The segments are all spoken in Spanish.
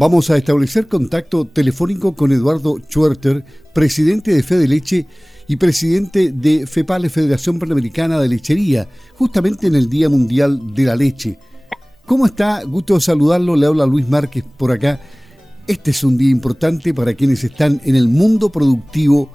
Vamos a establecer contacto telefónico con Eduardo Schwerter, presidente de Fede Leche y presidente de FEPALE, Federación Panamericana de Lechería, justamente en el Día Mundial de la Leche. ¿Cómo está? Gusto saludarlo, le habla Luis Márquez por acá. Este es un día importante para quienes están en el mundo productivo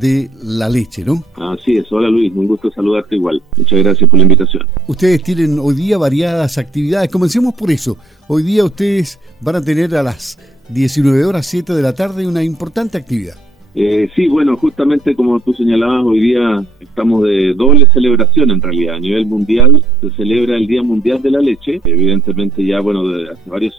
de la leche, ¿no? Así es, hola Luis, un gusto saludarte igual. Muchas gracias por la invitación. Ustedes tienen hoy día variadas actividades, comencemos por eso. Hoy día ustedes van a tener a las 19 horas 7 de la tarde una importante actividad. Eh, sí, bueno, justamente como tú señalabas, hoy día estamos de doble celebración en realidad. A nivel mundial se celebra el Día Mundial de la Leche. Evidentemente ya, bueno, desde hace varios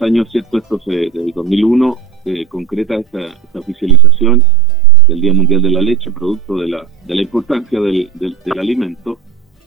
años, ¿cierto? Esto se, desde el 2001 se concreta esta, esta oficialización del Día Mundial de la Leche, producto de la, de la importancia del, del, alimento.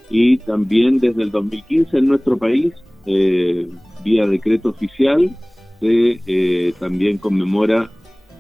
Y también desde el 2015 en nuestro país, eh, vía decreto oficial, se eh, también conmemora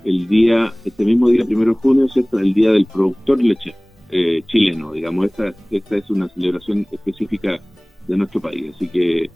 el día, este mismo día, primero de junio, ¿cierto? el Día del Productor Leche eh, chileno, digamos. Esta, esta es una celebración específica de nuestro país. Así que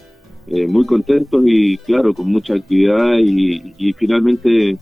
muy contentos y, claro, con mucha actividad y, y finalmente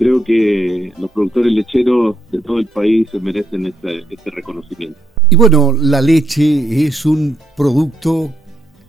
creo que los productores lecheros de todo el país se merecen este, este, reconocimiento. Y bueno, la leche es un producto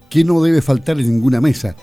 que no debe faltar en ninguna mesa.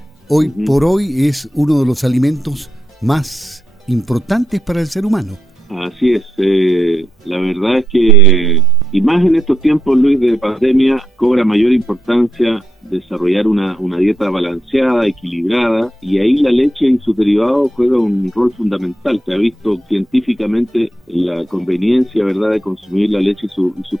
Hoy por hoy es uno de los alimentos más importantes para el ser humano. Así es, eh, la verdad es que, y más en estos tiempos, Luis, de pandemia, cobra mayor importancia desarrollar una, una dieta balanceada, equilibrada, y ahí la leche y sus derivados juegan un rol fundamental. Se ha visto científicamente la conveniencia, ¿verdad?, de consumir la leche y, sus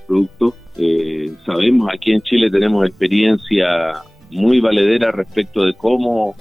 productos. Eh, sabemos, aquí en Chile tenemos experiencia muy valedera respecto de cómo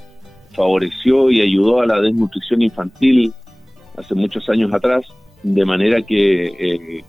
favoreció y ayudó a la desnutrición infantil hace muchos años atrás, de manera que eh,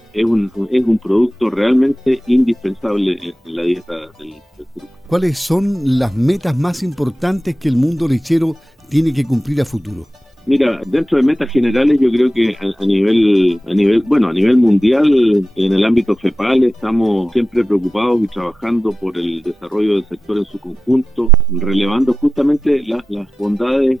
es, un, es un producto realmente indispensable en la dieta del, del ¿Cuáles son las metas más importantes que el mundo lechero tiene que cumplir a futuro? Mira, dentro de metas generales yo creo que a, nivel a nivel bueno, a nivel mundial en el ámbito FEPAL estamos siempre preocupados y trabajando por el desarrollo del sector en su conjunto, relevando justamente las bondades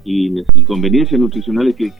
y, conveniencias nutricionales que,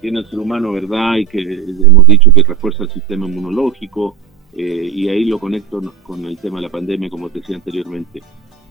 tiene el ser humano, ¿verdad? Y que hemos dicho que refuerza el sistema inmunológico, eh, y ahí lo conecto con el tema de la pandemia, como te decía anteriormente.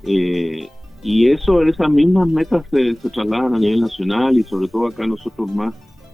Eh, y eso, esas mismas metas se, trasladan a nivel nacional y sobre todo acá nosotros más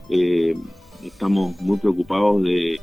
eh, estamos muy preocupados de,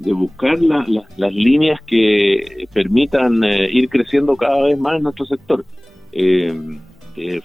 buscar las líneas que permitan eh, ir creciendo cada vez más en nuestro sector. Eh,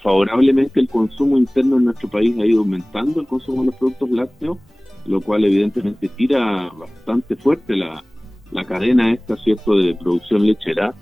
favorablemente el consumo interno en nuestro país ha ido aumentando el consumo de los productos lácteos, lo cual evidentemente tira bastante fuerte la, la cadena esta, ¿cierto?, de producción lechera.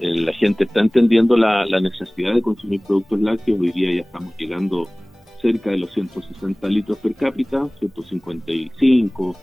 Eh, la gente está entendiendo la, necesidad de consumir productos lácteos. Hoy día ya estamos llegando cerca de los 160 litros per cápita, 155,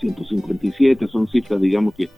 157 son cifras, digamos, que,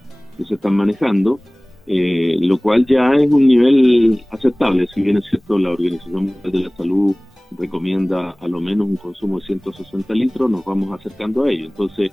se están manejando, eh, lo cual ya es un nivel aceptable. Si bien es cierto, la Organización Mundial de la Salud recomienda a lo menos un consumo de 160 litros, nos vamos acercando a ello. Entonces,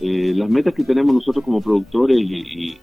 eh, las metas que tenemos nosotros como productores y,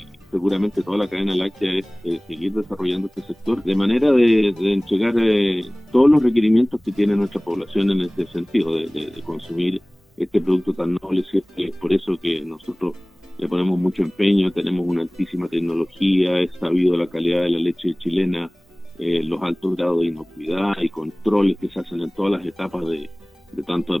seguramente toda la cadena láctea es seguir desarrollando este sector de manera de, entregar eh, todos los requerimientos que tiene nuestra población en ese sentido, de, consumir este producto tan noble. Es por eso que nosotros le ponemos mucho empeño, tenemos una altísima tecnología, es sabido la calidad de la leche chilena, eh, los altos grados de inocuidad y controles que se hacen en todas las etapas de, de tanto de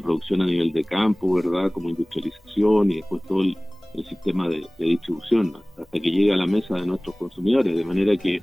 producción a nivel de campo, ¿verdad? Como industrialización y después todo el, sistema de, distribución hasta que llegue a la mesa de nuestros consumidores. De manera que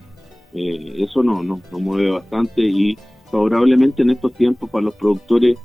eh, eso no, no, nos mueve bastante y favorablemente en estos tiempos para los productores,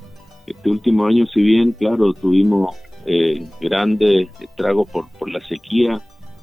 este último año, si bien, claro, tuvimos eh, grandes estragos por, por la sequía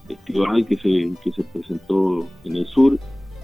estival que se, que se presentó en el sur,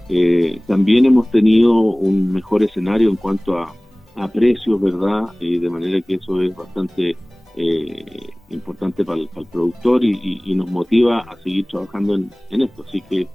eh, también hemos tenido un mejor escenario en cuanto a a precios, ¿verdad? Y de manera que eso es bastante eh, importante para el, productor y, nos motiva a seguir trabajando en, esto. Así que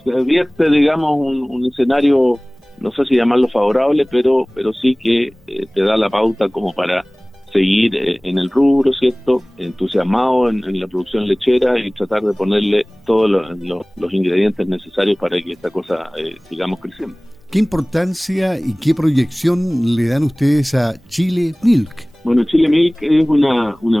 se advierte, digamos, un, escenario, no sé si llamarlo favorable, pero, pero sí que eh, te da la pauta como para seguir eh, en el rubro, ¿cierto? Entusiasmado en, la producción lechera y tratar de ponerle todos los, ingredientes necesarios para que esta cosa sigamos creciendo. ¿Qué importancia y qué proyección le dan ustedes a Chile Milk? Bueno, Chile Milk es una, una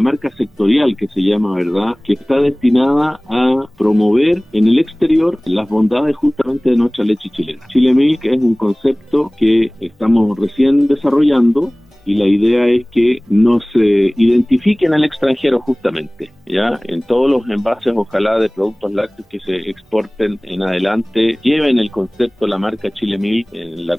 marca sectorial que se llama, ¿verdad?, que está destinada a promover en el exterior las bondades justamente de nuestra leche chilena. Chile Milk es un concepto que estamos recién desarrollando y la idea es que nos identifiquen al extranjero justamente, ya en todos los envases ojalá de productos lácteos que se exporten en adelante lleven el concepto la marca Chile Milk en la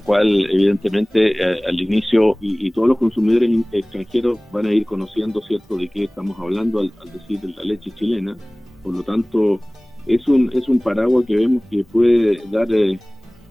cual evidentemente eh, al inicio y, todos los consumidores extranjeros van a ir conociendo cierto de qué estamos hablando al, decir la leche chilena, por lo tanto es un es un paraguas que vemos que puede dar eh,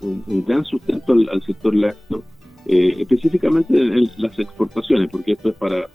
un, gran sustento al sector lácteo eh, específicamente en las exportaciones, porque esto es para,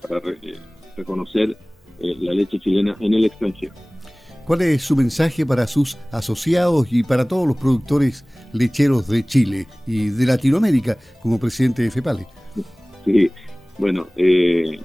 eh, reconocer eh, la leche chilena en el extranjero. ¿Cuál es su mensaje para sus asociados y para todos los productores lecheros de Chile y de Latinoamérica como presidente de FEPALE? Sí, bueno,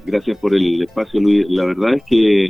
gracias por el espacio, Luis. La verdad es que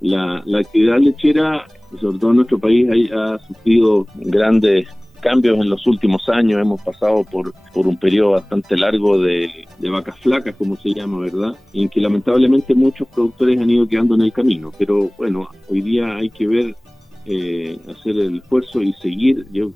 la, actividad lechera, sobre todo en nuestro país, ha sufrido grandes cambios en los últimos años, hemos pasado por, por un periodo bastante largo de, vacas flacas, como se llama, ¿verdad? En que lamentablemente muchos productores han ido quedando en el camino. Pero bueno, hoy día hay que ver, eh, hacer el esfuerzo y seguir. Yo,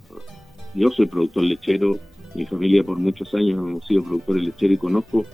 yo soy productor lechero, mi familia por muchos años hemos sido productores lecheros y conozco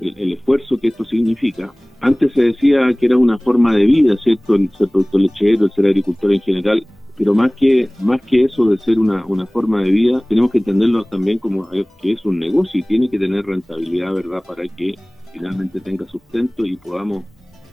el, el, esfuerzo que esto significa. Antes se decía que era una forma de vida, ¿cierto? El ser productor lechero, el ser agricultor en general, pero más que más que eso de ser una, una forma de vida, tenemos que entenderlo también como que es un negocio y tiene que tener rentabilidad, ¿verdad? Para que finalmente tenga sustento y podamos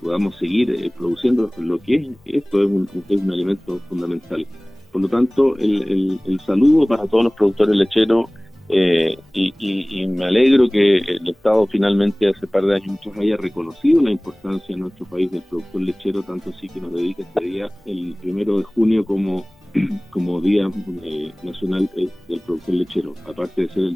podamos seguir eh, produciendo lo que es esto es un, es un alimento fundamental. Por lo tanto, el, el, el saludo para todos los productores lecheros eh, y, me alegro que el Estado finalmente hace par de años haya reconocido la importancia en nuestro país del productor lechero, tanto así que nos dedica este día el primero de junio como, como Día eh, Nacional eh, del Productor Lechero, aparte de ser el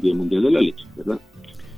Día Mundial de la Leche, ¿verdad?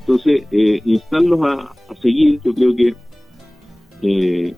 Entonces, instarlos a, seguir, yo creo que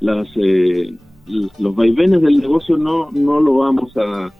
las los vaivenes del negocio no, no lo vamos a,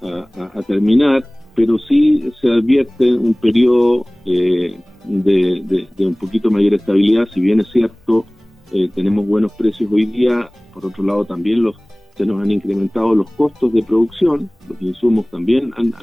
a terminar pero sí se advierte un periodo eh, de, un poquito mayor estabilidad, si bien es cierto, eh, tenemos buenos precios hoy día, por otro lado también los se nos han incrementado los costos de producción, los insumos también han,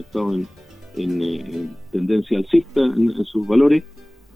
estado en, eh, tendencia alcista en, sus valores,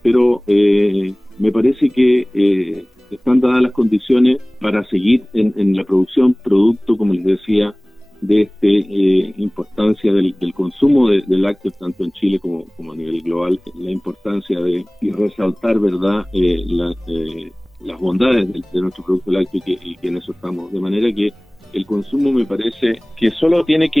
pero me parece que están dadas las condiciones para seguir en, en la producción, producto, como les decía, de esta eh, importancia del, consumo de, lácteos tanto en Chile como, a nivel global, la importancia de y resaltar verdad eh, eh, las bondades de, nuestro producto lácteo y que, en eso estamos. De manera que el consumo me parece que solo tiene que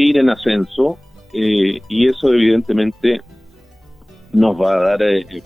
ir en ascenso y eso evidentemente nos va a dar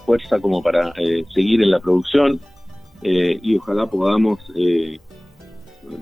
fuerza como para seguir en la producción y ojalá podamos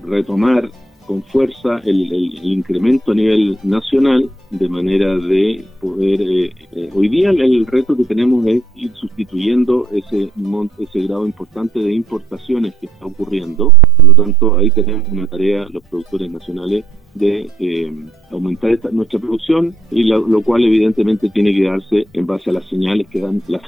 retomar con fuerza el, incremento a nivel nacional de manera de poder... Eh, eh, hoy día el, reto que tenemos es ir sustituyendo ese, ese grado importante de importaciones que está ocurriendo. Por lo tanto, ahí tenemos una tarea los productores nacionales de eh, aumentar esta, nuestra producción y lo, cual evidentemente tiene que darse en base a las señales que dan las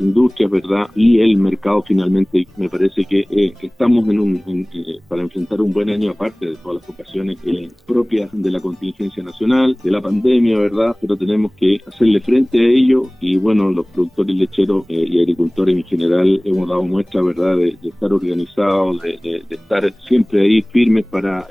industrias, ¿verdad? Y el mercado finalmente. Me parece que eh, estamos en un, eh, para enfrentar un buen año aparte de todas las ocasiones propias de la contingencia nacional, de la pandemia, ¿verdad? Pero tenemos que hacerle frente a ello y bueno, los productores lecheros y agricultores en general hemos dado muestra, ¿verdad? De, estar organizados, de, de, estar siempre ahí firmes para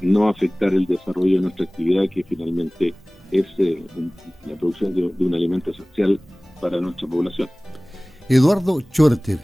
no afectar el desarrollo de nuestra actividad, que finalmente es eh, la producción de, un alimento esencial para nuestra población. Eduardo Chorter,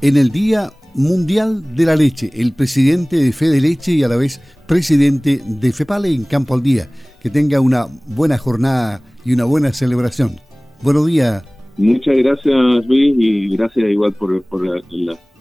en el Día Mundial de la Leche, el presidente de Fede Leche y a la vez presidente de FEPALE en Campo al Día. Que tenga una buena jornada y una buena celebración. Buenos días. Muchas gracias Luis y gracias igual por,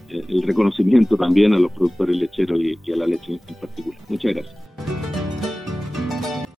el reconocimiento también a los productores lecheros y, a la leche en particular. Muchas gracias.